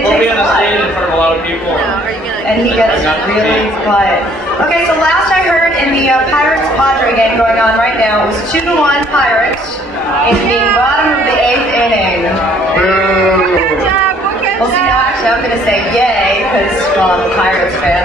Yeah. It, it We'll takes be on a stage in front of a lot of people. and he gets really quiet. Okay, so last I heard in the uh, Pirates Padre game going on right now, it was two to one Pirates in the bottom of the eighth inning. Boo. Well, see, now actually I'm gonna say yay because well, I'm a Pirates fan.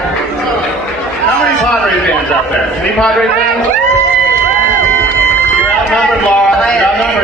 How many Padre fans out there? Any Padre fans? You're outnumbered, Laura. You're outnumbered.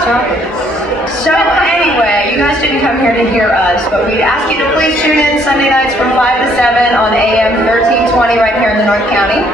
So anyway, you guys didn't come here to hear us, but we ask you to please tune in Sunday nights from 5 to 7 on AM 1320 right here in the North County.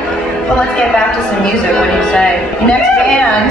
But let's get back to some music, what do you say? Next band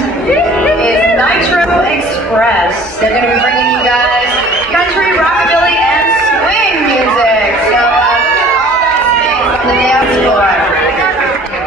is Nitro Express. They're going to be bringing you guys country, rockabilly, and swing music. So uh, all that swing on the dance floor.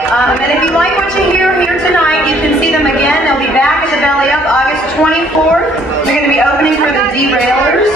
Um, and if you like what you hear here tonight, you can see them again. They'll be back at the Belly Up August 24th. They're going to be opening for the Derailers.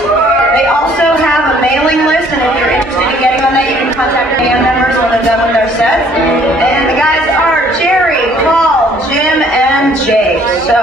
They also have a mailing list, and if you're interested in getting on that, you can contact band members when they're done with their sets. And the guys are Jerry, Paul, Jim, and Jake. So,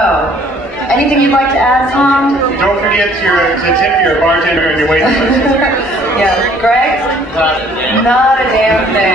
anything you'd like to add, Tom? Don't forget to, uh, to tip your bartender and your waitress. yeah, Greg? Not a damn. Not a damn thing.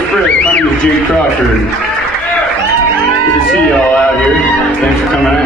My name is Jake Crawford. Good to see you all out here. Thanks for coming out.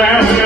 down.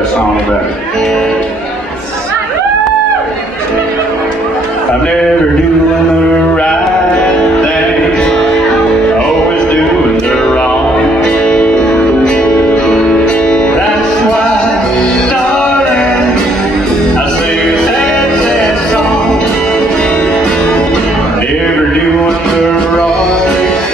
A song about it.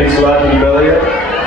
Thanks a lot to you, Elliot,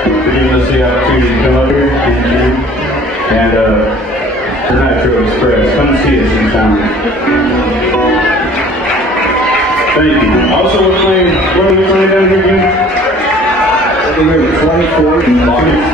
for giving us the opportunity to come up here. Thank you. And uh, the Nitro Express. Come see us in town. Thank you. Also, we're playing, what are we playing down here again? We're 24th of August.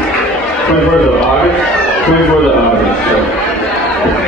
24th of August? 24th of August. So.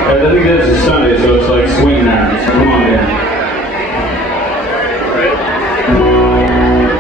I think that's a Sunday, so it's like swing night. So come on down.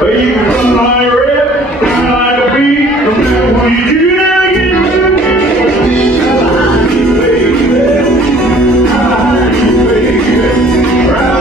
Hey, you can run Right,